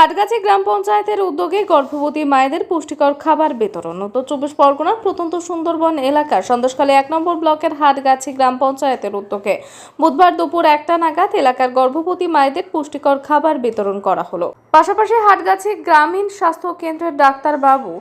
হাটগাছি গ্রাম পঞ্চায়েতের উদ্যোগে গর্ভবতী মায়েদের পুষ্টিকর খাবার বিতরণ। উত্তর চব্বিশ পরগনার প্রত্যন্ত সুন্দরবন এলাকার সন্দেশকালে এক নম্বর ব্লকের হাটগাছি গ্রাম পঞ্চায়েতের উদ্যোগে বুধবার দুপুর একটা নাগাদ এলাকার গর্ভবতী মায়েদের পুষ্টিকর খাবার বিতরণ করা হলো। পাশাপাশি হাটগাছি গ্রামীণ স্বাস্থ্য কেন্দ্রের ডাক্তার বাবু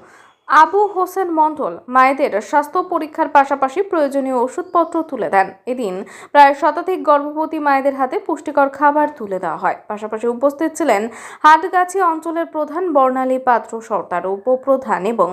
আবু হোসেন মণ্ডল মায়েদের স্বাস্থ্য পরীক্ষার পাশাপাশি প্রয়োজনীয় ওষুধপত্র তুলে দেন। এদিন প্রায় শতাধিক গর্ভবতী মায়েদের হাতে পুষ্টিকর খাবার তুলে দেওয়া হয়। পাশাপাশি উপস্থিত ছিলেন হাটগাছি অঞ্চলের প্রধান বর্ণালী পাত্র সর্দার উপপ্রধান এবং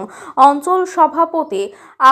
অঞ্চল সভাপতি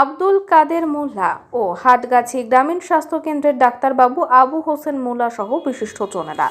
আব্দুল কাদের মোল্লা ও হাটগাছি গ্রামীণ স্বাস্থ্য কেন্দ্রের ডাক্তারবাবু আবু হোসেন মোল্লা সহ বিশিষ্টজনেরা।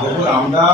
দেখুন, আমরা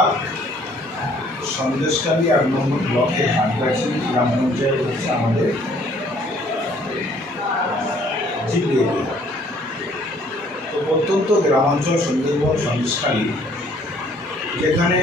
সন্দেশকালী এক নম্বর ব্লকের হাটগাছি গ্রাম পঞ্চায়েত হচ্ছে আমাদের তো প্রত্যন্ত গ্রামাঞ্চল সুন্দরবন সন্দেশকালী, যেখানে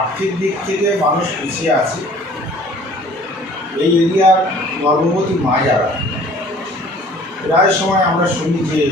আর্থিক দিক থেকে মানুষ পিছিয়ে আছে। এই এরিয়ার গর্ভবতী মা যারা, প্রায় সময় আমরা শুনি যে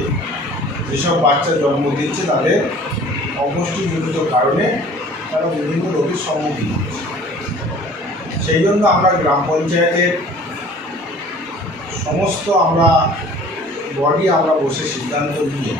যেসব বাচ্চা জন্ম দিচ্ছে তাদের অপুষ্টিজনিত কারণে তারা বিভিন্ন রোগের সম্মুখীন হচ্ছে। সেই জন্য আমরা গ্রাম পঞ্চায়েতের সমস্ত আমরা বডি আমরা বসে সিদ্ধান্ত নিয়ে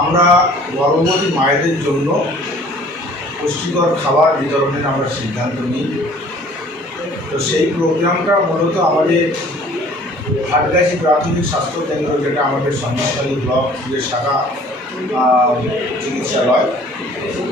আমরা গর্ভবতী মায়েদের জন্য পুষ্টিকর খাবার বিতরণের আমরা সিদ্ধান্ত নিই। তো সেই প্রোগ্রামটা মূলত আমাদের হাটগাছি প্রাথমিক স্বাস্থ্য কেন্দ্র যেটা আমাদের সন্দেশখালী ব্লক শাখা চিকিৎসালয়।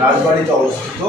রাজবাড়িতে অবস্থিত।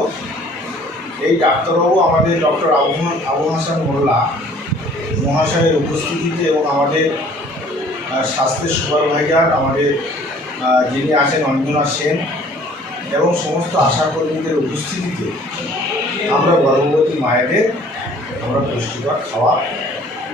এই ডাক্তারবাবু আমাদের ডক্টর আবু আবু হাসান মোল্লা মহাশয়ের উপস্থিতিতে এবং আমাদের স্বাস্থ্যের সুপারভাইজার, আমাদের যিনি আছেন অঞ্জনা সেন এবং সমস্ত আশাকর্মীদের উপস্থিতিতে আমরা গর্ভবতী মায়েদের আমরা পুষ্টিকর খাওয়া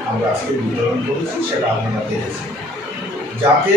আমরা আজকে বিতরণ করেছি, সেটা আপনারা দেখেছেন। যাতে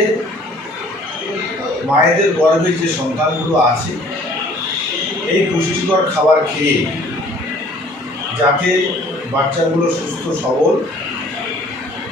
মায়েদের গর্ভে যে সন্তানগুলো আছে, এই পুষ্টিকর খাবার খেয়ে যাতে বাচ্চাগুলো সুস্থ সবল,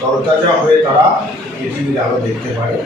তরতাজা হয়ে তারা পৃথিবীর আলো দেখতে পারে।